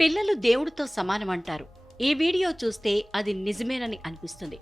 పిల్లలు దేవుడితో సమానం అంటారు ఈ వీడియో చూస్తే అది నిజమేనని అనిపిస్తుంది.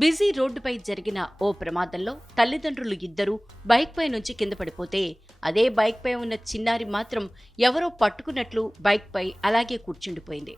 బిజీ రోడ్డుపై జరిగిన ఓ ప్రమాదంలో తల్లిదండ్రులు ఇద్దరూ బైక్పై నుంచి కింద పడిపోతే అదే బైక్పై ఉన్న చిన్నారి మాత్రం ఎవరో పట్టుకున్నట్లు బైక్పై అలాగే కూర్చుండిపోయింది.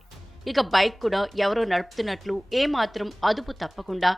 ఇక బైక్ కూడా ఎవరో నడుపుతున్నట్లు ఏమాత్రం అదుపు తప్పకుండా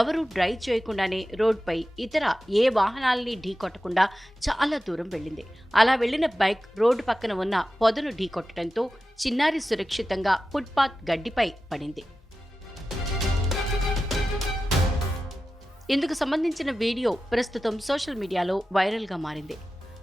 ఎవరూ డ్రైవ్ చేయకుండానే రోడ్పై ఇతర ఏ వాహనాల్ని ఢీకొట్టకుండా చాలా దూరం వెళ్ళింది. అలా వెళ్ళిన బైక్ రోడ్డు పక్కన ఉన్న పొదను ఢీకొట్టడంతో చిన్నారి సురక్షితంగా ఫుట్పాత్ గడ్డిపై పడింది. ఇందుకు సంబంధించిన వీడియో ప్రస్తుతం సోషల్ మీడియాలో వైరల్గా మారింది.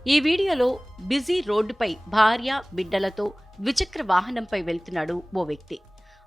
ఈ వీడియోలో బిజీ రోడ్డుపై భార్య బిడ్డలతో ద్విచక్ర వాహనంపై వెళ్తున్నాడు ఓ వ్యక్తి.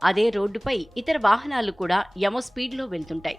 అదే రోడ్డుపై ఇతర వాహనాలు కూడా యమ స్పీడ్లో వెళ్తుంటాయి.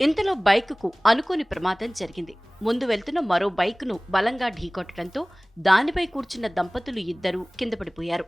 ఇంతలో బైకుకు అనుకోని ప్రమాదం జరిగింది. ముందు వెళ్తున్న మరో బైకును బలంగా ఢీకొట్టడంతో దానిపై కూర్చున్న దంపతులు ఇద్దరూ కింద పడిపోయారు.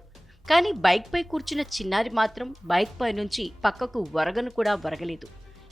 కానీ బైక్పై కూర్చున్న చిన్నారి మాత్రం బైక్పై నుంచి పక్కకు వరగను కూడా వరగలేదు.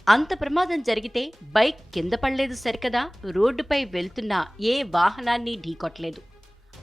అంత ప్రమాదం జరిగితే బైక్ కింద పడలేదు సరికదా? రోడ్డుపై వెళ్తున్న ఏ వాహనాన్ని ఢీకొట్టలేదు.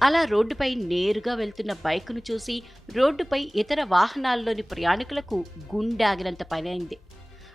అలా రోడ్డుపై నేరుగా వెళ్తున్న బైకును చూసి రోడ్డుపై ఇతర వాహనాల్లోని ప్రయాణికులకు గుండాగినంత పనైంది.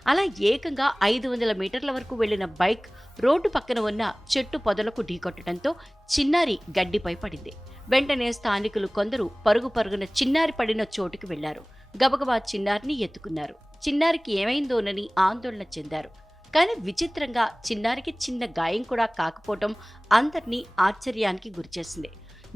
అలా ఏకంగా ఐదు వందల మీటర్ల వరకు వెళ్ళిన బైక్ రోడ్డు పక్కన ఉన్న చెట్టు పొదలకు ఢీకొట్టడంతో చిన్నారి గడ్డిపై పడింది. వెంటనే స్థానికులు కొందరు పరుగు పరుగున చిన్నారి పడిన చోటుకి వెళ్ళారు. గబగబా చిన్నారిని ఎత్తుకున్నారు. చిన్నారికి ఏమైందోనని ఆందోళన చెందారు. కానీ విచిత్రంగా చిన్నారికి చిన్న గాయం కూడా కాకపోవటం అందరినీ ఆశ్చర్యానికి గురిచేసింది.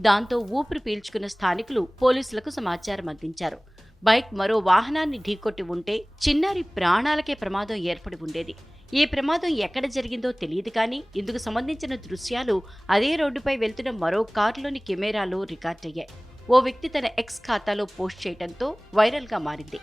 దాంతో ఊపిరి పీల్చుకున్న స్థానికులు పోలీసులకు సమాచారం అందించారు. బైక్ మరో వాహనాన్ని ఢీకొట్టి ఉంటే చిన్నారి ప్రాణాలకే ప్రమాదం ఏర్పడి ఉండేది. ఈ ప్రమాదం ఎక్కడ జరిగిందో తెలియదు కానీ ఇందుకు సంబంధించిన దృశ్యాలు అదే రోడ్డుపై వెళ్తున్న మరో కారులోని కెమెరాలో రికార్డ్ అయ్యాయి ఓ వ్యక్తి తన ఎక్స్ ఖాతాలో పోస్ట్ చేయడంతో వైరల్గా మారింది.